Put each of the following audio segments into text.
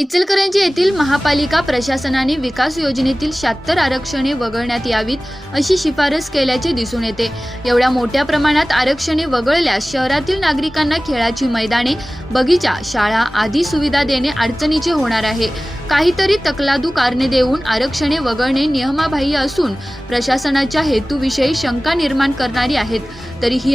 इचलकरंजी येथील महापालिका प्रशासनाने विकास योजनेतील शहात्तर आरक्षणे वगळण्यात यावीत अशी शिफारस केल्याचे दिसून येते. एवढ्या मोठ्या प्रमाणात आरक्षणे वगळल्यास शहरातील नागरिकांना खेळाची मैदाने बगीचा शाळा आदी सुविधा देणे अडचणीचे होणार आहे. काहीतरी तकलादू कारणे देऊन आरक्षणे वगळणे नियमाबाह्य असून प्रशासनाच्या हेतूविषयी शंका निर्माण करणारी आहेत. तरी ही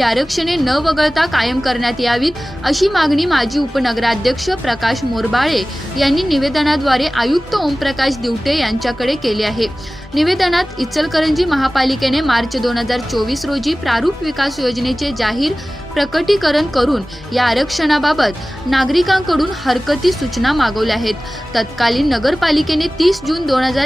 आरक्षणे न वगळता कायम करण्यात यावीत अशी मागणी माजी उपनगराध्यक्ष प्रकाश मोरबाळे यांनी यांनी निवेदनाद्वारे आयुक्त ओमप्रकाश दिवटे यांच्याकडे केले आहे. निवेदनात इचलकरंजी महापालिकेने मार्च दोन हजार चोवीस रोजी प्रारूप विकास योजनेचे जाहीर प्रकटीकरण करून या आरक्षणाबाबत नागरिकांकडून हरकती सूचना मागवल्या आहेत. तत्कालीन नगरपालिकेने तीस जून दोन हजार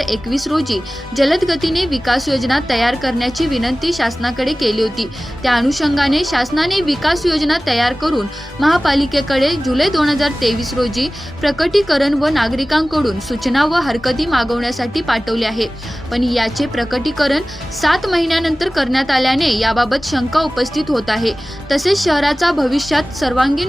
एकवीस रोजी जलद गतीने विकास योजना तयार करण्याची विनंती शासनाकडे केली होती. त्या अनुषंगाने शासनाने विकास योजना तयार करून महापालिकेकडे जुलै दोन हजार तेवीस रोजी प्रकटीकरण व नागरिकांकडून सूचना व हरकती मागवण्यासाठी पाठवले आहे. पण याचे प्रकटीकरण सात महिन्यानंतर करण्यात आल्याने याबाबत शंका उपस्थित होत आहे. तसेच शहराचा भविष्यात सर्वांगीण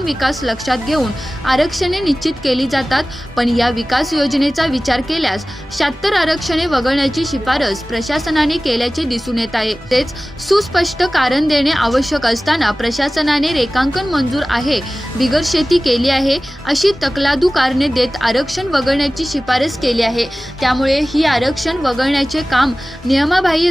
विकास लक्षात घेऊन आरक्षणे निश्चित केली जातात. पण या विकास योजनेचा विचार केल्यास शहात्तर आरक्षणे वगळण्याची शिफारस प्रशासनाने केल्याचे दिसून येत आहे. तेच सुस्पष्ट कारण देणे आवश्यक असताना प्रशासनाने रेखांकन मंजूर आहे. बिगर शेती केली आहे अशी तकलादू कारणे देत आरक्षण आरक्षण वगळण्याची शिफारस केली आहे. त्यामुळे ही आरक्षण वगळण्याचे काम नियमाबाह्य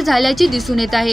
झाल्याचे दिसून येत आहे.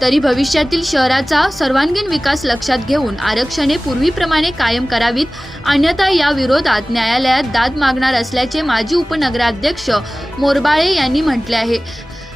तरी भविष्यातील शहराचा सर्वांगीण विकास लक्षात घेऊन आरक्षणे पूर्वीप्रमाणे कायम करावीत अन्यथा या विरोधात न्यायालयात दाद मागणार असल्याचे माजी उपनगराध्यक्ष मोरबाळे यांनी म्हटले आहे.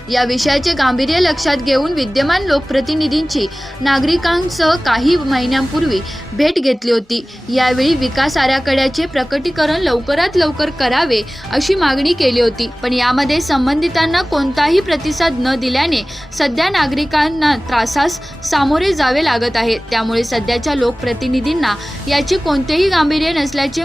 या विषयाचे गांभीर्य लक्षात घेऊन विद्यमान लोकप्रतिनिधींची नागरिकांसह काही महिन्यांपूर्वी भेट घेतली होती. यावेळी विकास आराखड्याचे प्रकटीकरण लवकरात लवकर करावे अशी मागणी केली होती. पण यामध्ये संबंधितांना कोणताही प्रतिसाद न दिल्याने सध्या नागरिकांना त्रासास सामोरे जावे लागत आहे. त्यामुळे सध्याच्या लोकप्रतिनिधींना याचे कोणतेही गांभीर्य नसल्याचे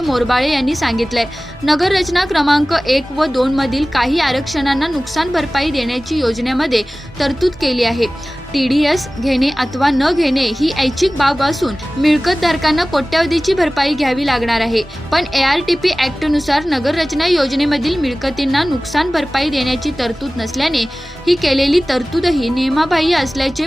मोरबाळे यांनी सांगितले नगररचना क्रमांक एक व दोन मधील काही आरक्षणांना नुकसान भरपाई देण्याची योजनेमध्ये तरतूद केली आहे. टी डी एस घेणे अथवा न घेणे ही ऐच्छिक बाब असून मिळकतधारकांना कोट्यावधीची भरपाई घ्यावी लागणार आहे. पण ए आर टी पी ॲक्टनुसार नगररचना योजनेमधील मिळकतींना नुकसान भरपाई देण्याची तरतूद नसल्याने ही केलेली तरतूदही नियमाबाह्य असल्याचे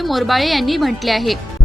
मोरबाळे यांनी म्हटले आहे.